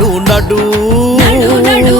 నడు నడు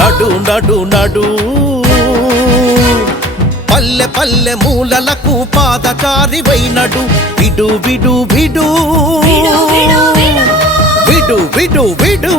నడు నడు నడు. పల్లె పల్లె మూలలకు పాదచారి వైనడు. విడు విడు విడు. విడు విడు విడు.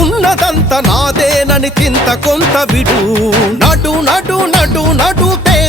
ఉన్నదంత నాదేనని చింత కొంత విడు. నడు నడు నడు నడు పే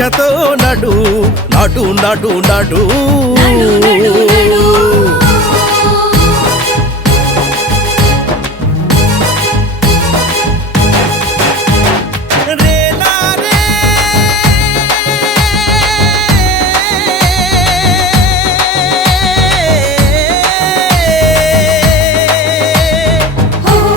మంత్ర దీక్షతో నడు నడు. నడు నడు.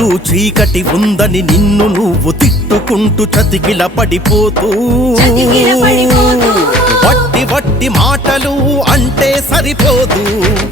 చుట్టూ చీకటి ఉందని నిన్ను నువ్వు తిట్టుకుంటూ చతికిల పడిపోతూ. వట్టి వట్టి మాటలు అంటే సరిపోదు.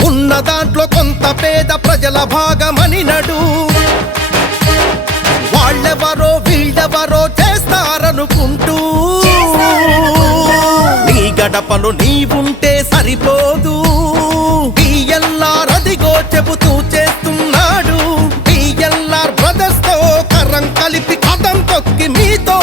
ఉన్న దాంట్లో కొంత పేద ప్రజల భాగమని నడు. వాళ్ళెవరో వీళ్ళెవరో చేస్తారనుకుంటూ. నీ గడపలో నీవుంటే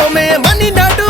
మీతో మేమని నడు.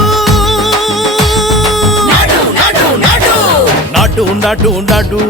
నడు నడు నడు.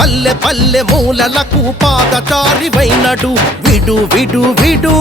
పల్లె పల్లె మూలలకు పాదచారి వైనడు విడు విడు విడు.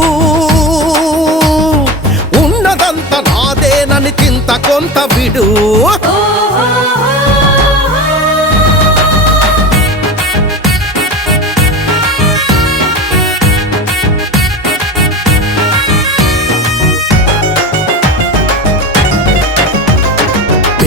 ఉన్నదంత నాదేనని చింత కొంత విడు.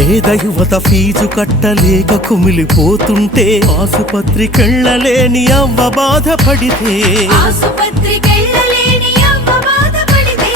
యువత ఫీజు కట్టలేక కుమిలిపోతుంటే ఆసుపత్రికెళ్ళలేని అవ్వ బాధపడితే. ఆసుపత్రికెళ్ళలేని అవ్వ బాధపడితే.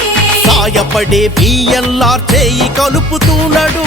సాయపడే బిఎల్ఆర్ చేయి కలుపుతున్నాడు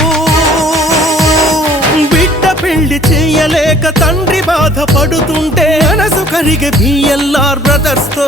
బిడ్డ పెళ్ళి చేయలేక తండ్రి బాధపడుతుంటే మనసు కరిగే బిఎల్ఆర్ బ్రదర్స్తో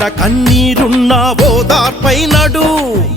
ఎక్కడ కన్నీరున్నా ఓదార్పై నడు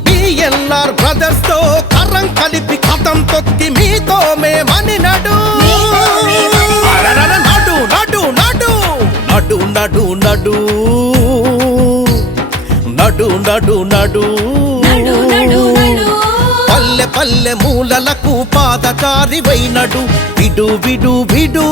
బిఎల్ఆర్ బ్రదర్స్తో కర్రం కలిపి కథం తొక్కి మీతో మేమని నడు మీతో మేమని నడు. అరరర నడు నడు నడు నడు నడు. నడు నడు నడు. నడు నడు నడు. నడు పల్లె పల్లె మూలలకు పాదచారి వైనడు. విడు విడు విడు.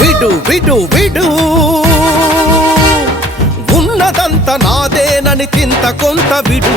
విడు విడు విడు. ఉన్నదంత నాదేనని చింత కొంత విడు.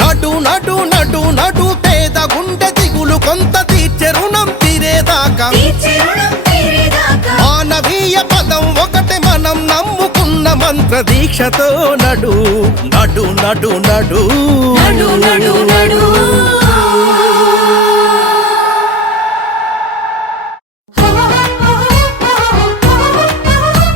నడు నడు నడు నడు పేద గుండె దిగులు కొంత తీర్చె రుణం తీరేదాకా. తీర్చే రుణం తీరేదాకా. మానవీయ పదం ఒకటి మనం నమ్ముకున్న మంత్ర దీక్షతో నడు. నడు నడు నడు. నడు నడు నడు.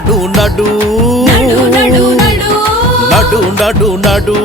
నడు నడు. నడు నడు నడు.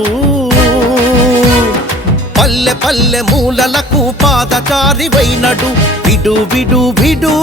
పల్లె పల్లె మూలలకు పాదచారి వైనడు. విడు విడు విడు.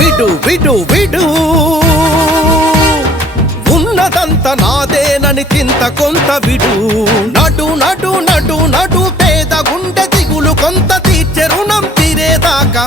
విడు విడు విడు. ఉన్నదంత నాదేనని చింత కొంత విడు. నడు నడు నడు నడు పేద గుండె దిగులు కొంత తీర్చె రుణం తీరేదాకా.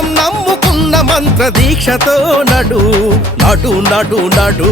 మనం నమ్ముకున్న మంత్ర దీక్షతో నడు నడు నడు నడు.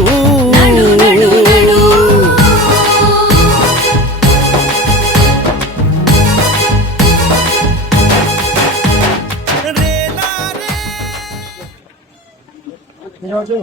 ఈరోజు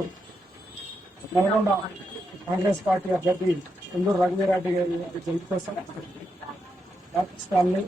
నల్గొండ కాంగ్రెస్ పార్టీ అభ్యర్థి కుందూరు రఘువీరెడ్డి గారి గెలుపు కోసం పాకిస్తాన్ని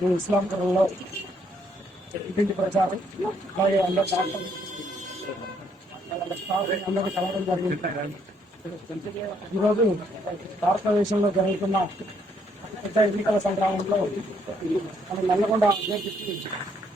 ఈ ఇస్లాం కళలో ఇంటింటి ప్రచారం అలాగే అందరూ మాట్లాడి అందరూ కలవడం జరిగింది ఈరోజు భారతదేశంలో జరుగుతున్న పెద్ద ఎన్నికల సంగ్రామంలో మన నల్లగొండ అభ్యర్థికి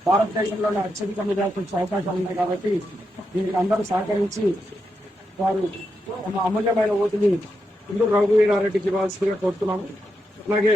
భారతదేశంలోనే అత్యధిక మెజార్టీ వచ్చే అవకాశాలు ఉన్నాయి కాబట్టి దీనికి అందరూ సహకరించి వారు తమ అమూల్యమైన ఓటుని ఇందు రఘువీరారెడ్డికి ఇవ్వాల్సిందిగా కోరుతున్నాము. అలాగే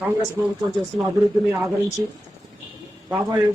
కాంగ్రెస్ ప్రభుత్వం చేస్తున్న అభివృద్ధిని ఆదరించి రాబోయే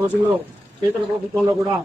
రోజుల్లో కేంద్ర ప్రభుత్వంలో కూడా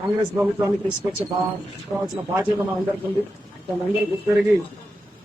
కాంగ్రెస్ ప్రభుత్వాన్ని తీసుకొచ్చే కావాల్సిన రావాల్సిన బాధ్యత మనందరికీ ఉంది. దాన్ని గుర్తు పెరిగి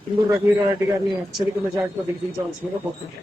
ఇందూరు రఘువీరారెడ్డి గారిని అత్యధిక మెజార్టీలో దిగించవలసిందిగా కోరుతున్నాం